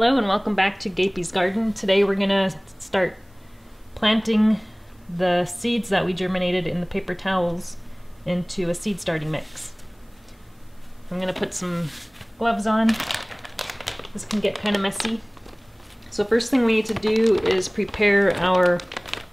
Hello and welcome back to Gapey's Garden. Today we're gonna start planting the seeds that we germinated in the paper towels into a seed starting mix. I'm gonna put some gloves on. This can get kind of messy. So first thing we need to do is prepare our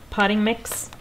potting mix.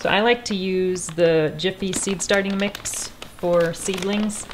So I like to use the Jiffy seed starting mix for seedlings.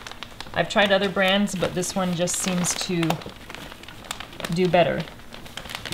I've tried other brands, but this one just seems to do better.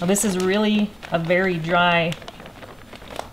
Now this is really a very dry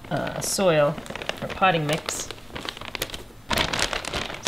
uh, soil or potting mix.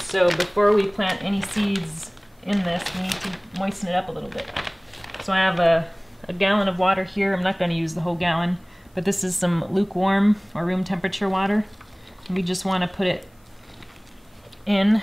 So before we plant any seeds in this, we need to moisten it up a little bit. So I have a, a gallon of water here. I'm not going to use the whole gallon, but this is some lukewarm or room temperature water. We just want to put it in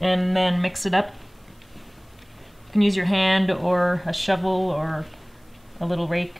and then mix it up can use your hand or a shovel or a little rake.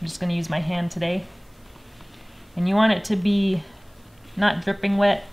I'm just going to use my hand today. And you want it to be not dripping wet,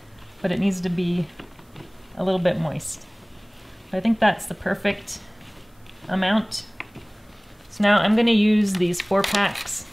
but it needs to be a little bit moist. I think that's the perfect amount. So now I'm going to use these four packs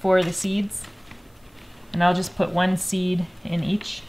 for the seeds. And I'll just put one seed in each.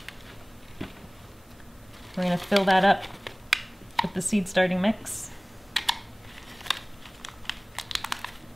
We're going to fill that up with the seed starting mix.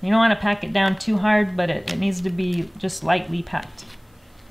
You don't want to pack it down too hard, but it, it needs to be just lightly packed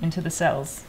into the cells.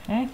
Okay.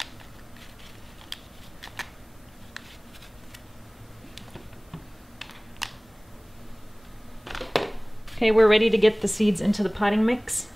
Okay, we're ready to get the seeds into the potting mix.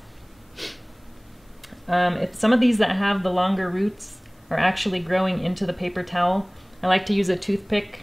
Um, if some of these that have the longer roots are actually growing into the paper towel, I like to use a toothpick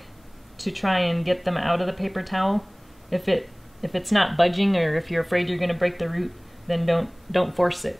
to try and get them out of the paper towel. If it if it's not budging or if you're afraid you're going to break the root, then don't don't force it.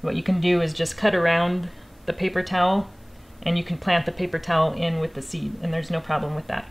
What you can do is just cut around the paper towel and you can plant the paper towel in with the seed and there's no problem with that.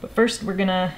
But first we're going to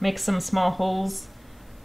make some small holes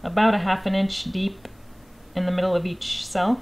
about a half an inch deep in the middle of each cell.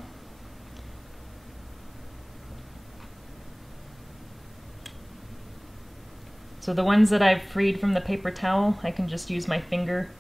So the ones that I've freed from the paper towel, I can just use my finger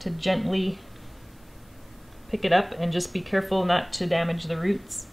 to gently pick it up and just be careful not to damage the roots.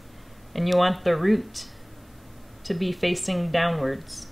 And you want the root to be facing downwards.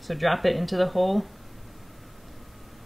So drop it into the hole.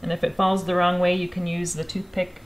And if it falls the wrong way, you can use the toothpick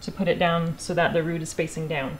to put it down so that the root is facing down.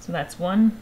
So that's one.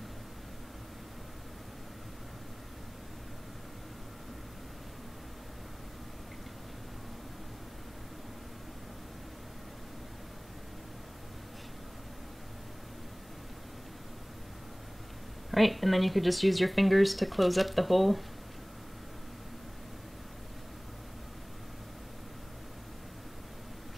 Right, and then you could just use your fingers to close up the hole.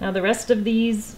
Now the rest of these,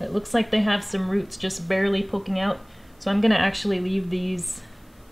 it looks like they have some roots just barely poking out. So I'm going to actually leave these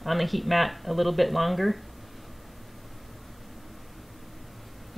on the heat mat a little bit longer.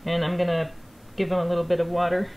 And I'm going to give them a little bit of water.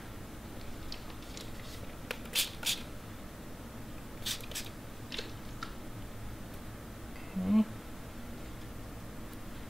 Okay.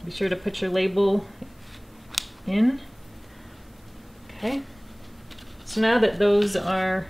Be sure to put your label in. Okay. So now that those are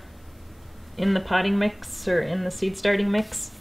in the potting mix or in the seed starting mix,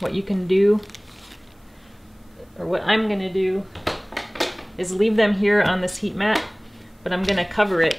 what you can do, or what I'm going to do, is leave them here on this heat mat, but I'm going to cover it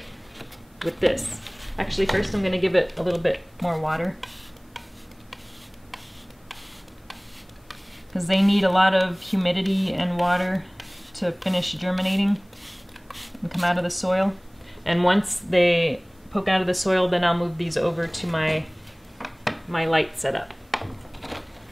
with this. Actually, first I'm going to give it a little bit more water. Because they need a lot of humidity and water to finish germinating and come out of the soil. And once they poke out of the soil, then I'll move these over to my, my light setup.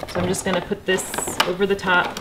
So I'm just going to put this over the top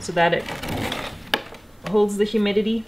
so that it holds the humidity.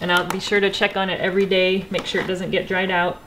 And I'll be sure to check on it every day, make sure it doesn't get dried out.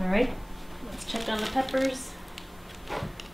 All right, let's check on the peppers.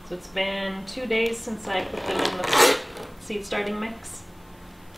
So it's been two days since I put them in the seed starting mix.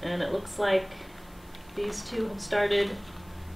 And it looks like these two have started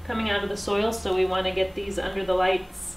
coming out of the soil, so we want to get these under the lights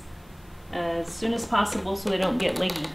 as soon as possible so they don't get leggy.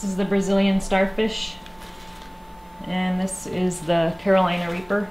This is the Brazilian starfish, and this is the Carolina Reaper.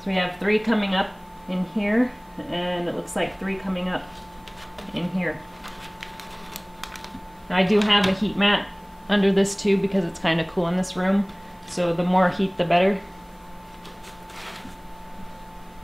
So we have three coming up in here, and it looks like three coming up in here. I do have a heat mat under this too because it's kind of cool in this room. So the more heat, the better.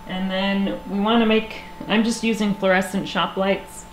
And then we want to make, I'm just using fluorescent shop lights.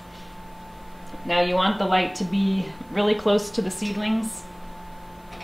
Now you want the light to be really close to the seedlings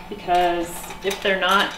because if they're not,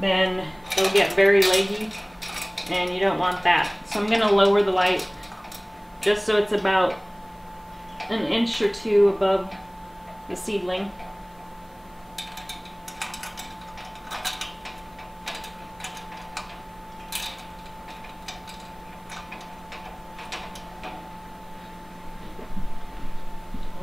then they'll get very leggy and you don't want that. So I'm going to lower the light just so it's about an inch or two above the seedling.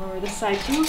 Lower this side too.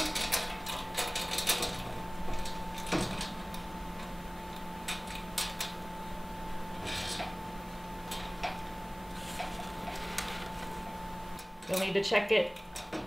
You'll need to check it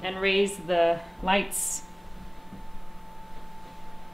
and raise the lights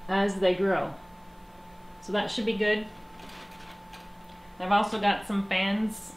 as they grow. So that should be good. I've also got some fans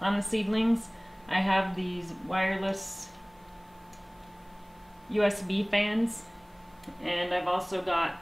on the seedlings. I have these wireless USB fans and I've also got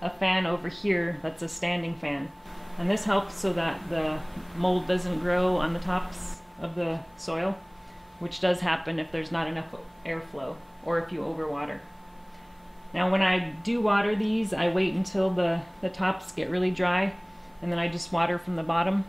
a fan over here that's a standing fan. And this helps so that the mold doesn't grow on the tops of the soil which does happen if there's not enough airflow or if you overwater. Now when I do water these, I wait until the, the tops get really dry and then I just water from the bottom.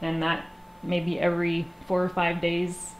And that maybe every four or five days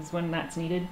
is when that's needed.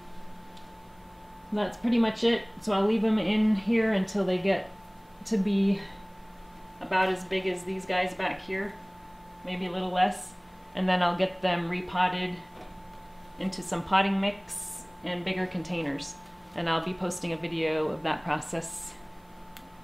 That's pretty much it. So I'll leave them in here until they get to be about as big as these guys back here, maybe a little less. And then I'll get them repotted into some potting mix and bigger containers. And I'll be posting a video of that process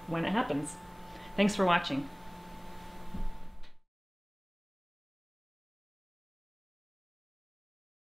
when it happens. Thanks for watching.